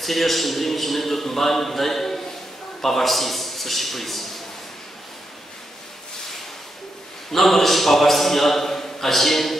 Cili është qëndrimi që ne duhet të mbajmë ndaj pavarësisë së Shqipërisë? Normalisht pavarësia ka qenë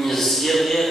një zgjedhje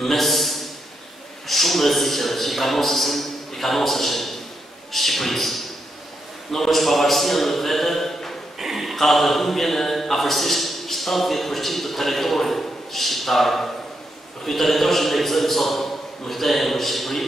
mes Shumë rreziqeve që i kanoseshin, i kanoseshin Shqipërisë. Normalisht pavarësia në vetvete ka dhe humbjen e afërsisht shtatëdhjetë për qind të territorit shqiptar. Por ky territor që ne e gëzojmë sot me këtë emër Shqipëri,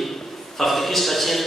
faktikisht ka qenë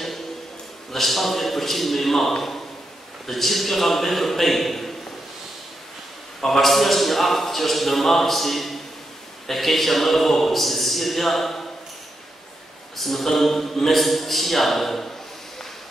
dhe shtatëdhjetë për qind më i madh. Dhe gjithë kjo ka mbetur peng. Pavarësia është një akt që është ndërmarrë si E keqja më e vogël si zgjidhja si me thënë mes këqijave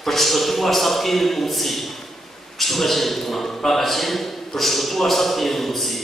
për të shpëtuar sa të kemi mundësi kështu ka qenë puna pra ka qenë për të shpëtuar sa të kemi mundësi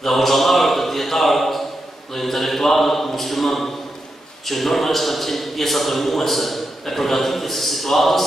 dhe hoxhallarët dhe dijetarët dhe intelektualët myslimanë që normalisht kanë qenë pjesa dërmuese e përgatitjes së situatës,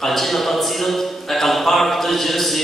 kanë qenë ata të cilët e kanë parë këtë gjë si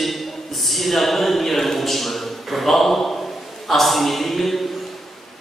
zgjidhja më e mirë e mundshme përballë asimilimit,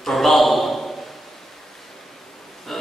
përballë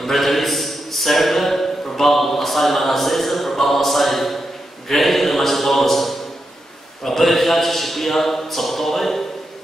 mbretërisë serbe, përballë asaj malazeze, përballë asaj greke dhe maqedonase. Pra bëhej fjalë që Shqipëria të copëtohej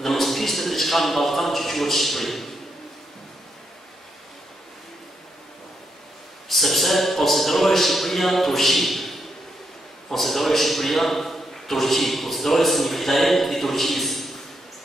dhe mos kishte diçka në Ballkan që quhet Shqipëri. Sepse konsiderohej Shqipëria Turqi. Konsiderohej Shqipëria Turqi. Konsiderohej si një vilajet i Turqisë.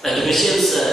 E duke qenë se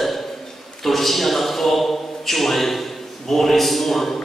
Turqia në atë kohë quhej burri i smurë,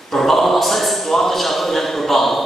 Përballë asaj situate që ata janë përballur,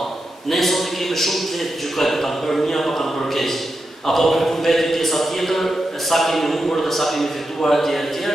ne sot e kemi shumë të lehtë të gjykojmë, kanë bërë mirë apo kanë bërë keq, apo këtu ku mbeti pjesa tjetër, e sa kemi humbur dhe sa kemi fituar etj etj,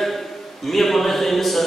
mirëpo ne themi se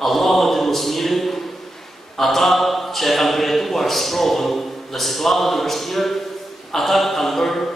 Allahu e din më së miri, ata që e kanë përjetuar sprovën dhe situatën e vështirë, ata kanë bërë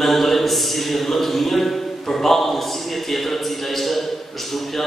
mendoj zgjidhjen më të mirë përballë një zgjidhje tjetër e cila ishte zhdukja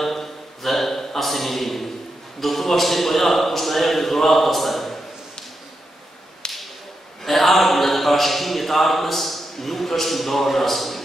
dhe asimilimi. Do thuash ti po ja kush na erdhi dhuratë pastaj. E ardhmja dhe parashikimi i të ardhmes nuk është në dorën e askuj.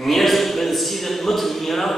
Njerëzit bëjnë zgjidhjet më të mira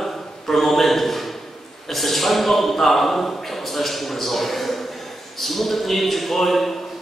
për momentin. E se çfarë ndodh në të ardhmen, kjo pastaj është punë e Zotit. S'mundet njeri të gjykojë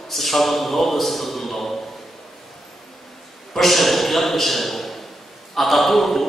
se çfarë do të ndodhë dhe si do të ndodhë. Për shembull, jap një shembull, Ataturku,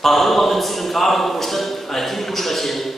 parolla me të cilën ka ardhur në pushtet, a e dini kush ka qenë?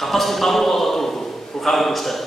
Ka pas një parollë Ataturku, kur ka ardhur në pushtet,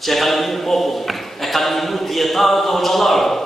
që e kanë ndihmuar popullin, e kanë ndihmuar dijetarët dhe hoxhallarët.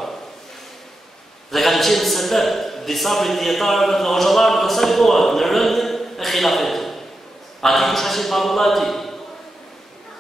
Dhe kanë qenë sebep disa prej dijetarëve dhe hoxhallarëve të asaj kohe në rënien e hilafetit. A di kush ka qenë parolla e tij?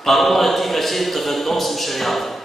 Parolla e tij ka qenë të vendosim sheriatin.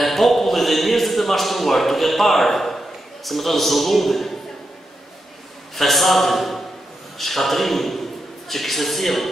E populli dhe njerëzit e mashtruar duke parë, si me thënë zullumin, fesadin, shkatrimin që kishte sjellë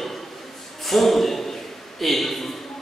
fundi i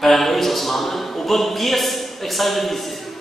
Perandorisë Osmane, u bënë pjesë e kësaj lëvizjeje.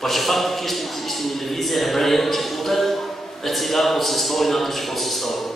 Por që faktikisht ishte një lëvizje hebreje që u fut e cila konsistoi në atë që konsistoi.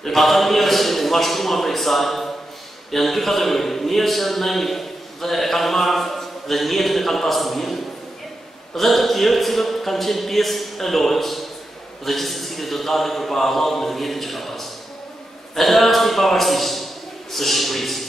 E, pra ata njerëz që u mashtruan prej saj, janë dy kategori, njerëz që janë naiv dhe e kanë marrë dhe nijetin e kanë pasë mirë, dhe të tjerë të cilët kanë qenë pjesë e lojës dhe gjithsecili do të dalë përpara Allahut me nijetin që ka pasë. Edhe rasti i pavarësisë së Shqipërisë,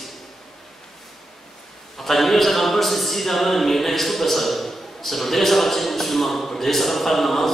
Ata njerëz e kanë bërë si zgjidhja më e mirë, ne kështu besojmë, se përderisa kanë qenë muslimanë, përderisa kanë falë namaz,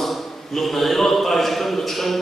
nuk na lejohet të paragjykojmë dhe t'i shajmë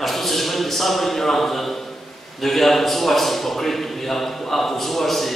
ashtu siç bëjnë disa prej injorantëve, duke i akuzuar si hipokritë, duke i akuzuar si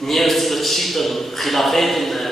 njerëz të cilët shitën Khilafetin dhe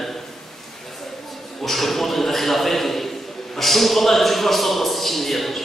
u shkëputën nga Khilafeti. Është shumë kollaj të gjykosh sot pas treqind vjetësh.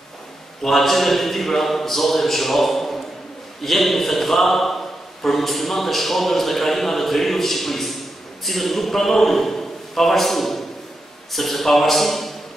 Haxhi Vehbi Dibra, Zoti e mëshiroftë, jep një fetva për muslimanët e Shkodrës dhe krahinave të veriut të Shqipërisë, të cilët nuk pranonin pavarësinë, sepse pavarësi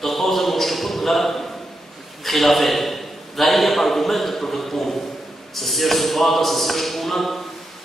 do të thoshte me u shkëput nga Hilafeti. Dhe ai jep argumente për këtë punë, se si është situata, se si është puna,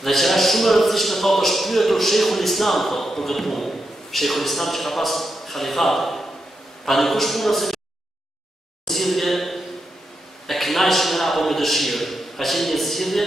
dhe që është shumë e rëndësishme thotë është pyetur Shejhul Islam thotë për këtë punë, Shejhul Islam që ka pas Halifati. Pra nuk është puna se. Zgjidhje e kënaqshme apo me dëshirë, ka qenë një zgjidhje,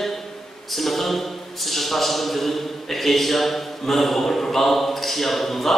si me thënë, siç është thashë edhe në fillim, e keqja më e vogël përballë të këqijave të mëdha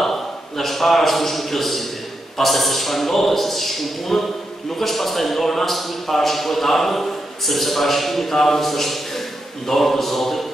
dhe është parë e arsyeshme kjo zgjidhje. Pastaj se çfarë ndodh dhe se si shkon puna, nuk është pastaj në dorën e askujt të parashikojë të ardhmen, sepse parashikimi i të ardhmes është në dorë të Zotit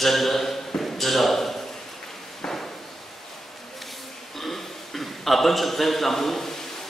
xhelle xhelaluhu. A bën që të vem flamur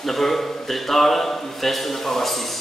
nëpër dritare në festën e pavarësisë.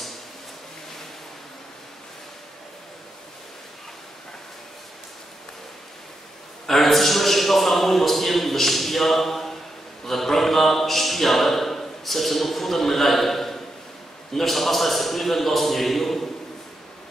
E rëndësishme është që këto flamuj mos të jenë në shtëpia dhe brenda shtëpiave, sepse nuk futen melaiket. Ndërsa pastaj se ku i vendos njeriu,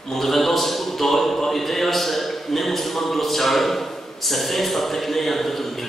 Mund të vendosi ku të dojë, por ideja është se ne muslimanët duhet të sqarojmë se festat tek ne janë vetëm dy.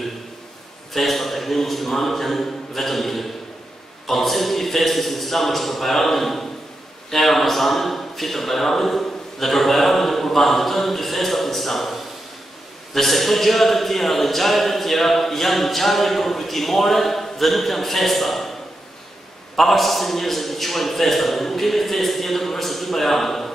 Festat tek ne muslimanët janë vetëm dy. Koncepti i festës në Islam është për Bajramin e Ramazanit, Fitër Bajramin, dhe për Bajramin e Kurbanit, këto janë dy festat në Islam. Dhe se këto gjëra të tjera dhe ngjarjet e tjera janë ngjarje përkujtimore dhe nuk janë festa. Pavarësisht se njerëzit i quajnë festa, ne nuk kemi festë tjetër përveçse dy bajramet.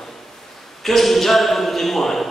Kjo është një ngjarje përkujtimore.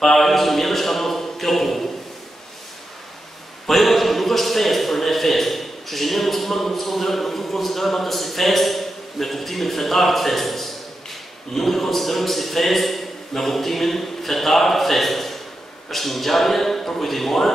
Para njëqind vjetësh ka ndodhur kjo punë. Po jo, nuk është festë për ne festë, kështu që ne muslimanët nuk nuk konsiderojmë atë si festë me kuptimin fetar të festës. Nuk e konsiderojmë si festë me kuptimin fetar të festës. Është një ngjarje përkujtimore,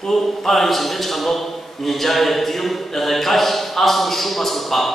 po para njëqind vjetësh ka ndodhur një ngjarje e tillë edhe kaq as më shumë as më pak.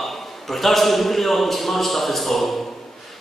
Për këtë arsye nuk i lejohet muslimanit që ta festojë.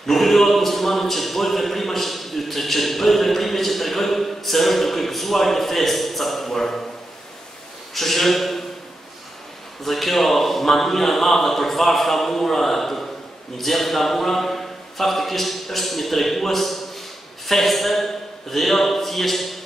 Nuk i lejohet muslimanit që të bëjë veprima që të që të bëjë veprime që tregojnë se është duke gëzuar një festë të caktuar. Kështu që dhe kjo mania e madhe për të varë flamura, për të nxjerrë flamura, faktikisht është një tregues, Feste dhe jo thjesht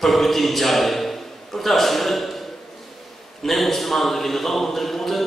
përkujtim ngjarjeje. Për këtë arsye, ne muslimanët e kemi dhënë kontributin,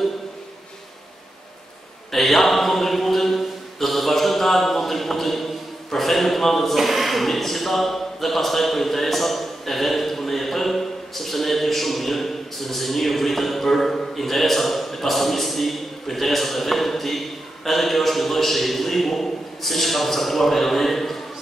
e japim kontributin dhe do të vazhdojmë të japim kontributin për fenë të madhe të Zotit, për xhamitë tona dhe pastaj për interesat e vendit ku ne jetojmë, sepse ne e dimë shumë mirë se nëse njeriu vritet për interesat e pasurisë së tij, për interesat e vendit të tij, Edhe kjo është një lloj shehidllëku, siç ka përcaktuar Pejgamberi,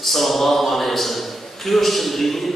sallallahu alejhi ve sellem. Ky është qëndrimi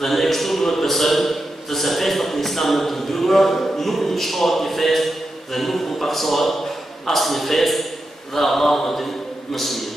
dhe ne kështu duhet të besojmë dhe se festat në Islam janë të mbyllura, nuk mund të shtohet një festë dhe nuk mund të pakësohet asnjë festë dhe Allahu e din më së miri.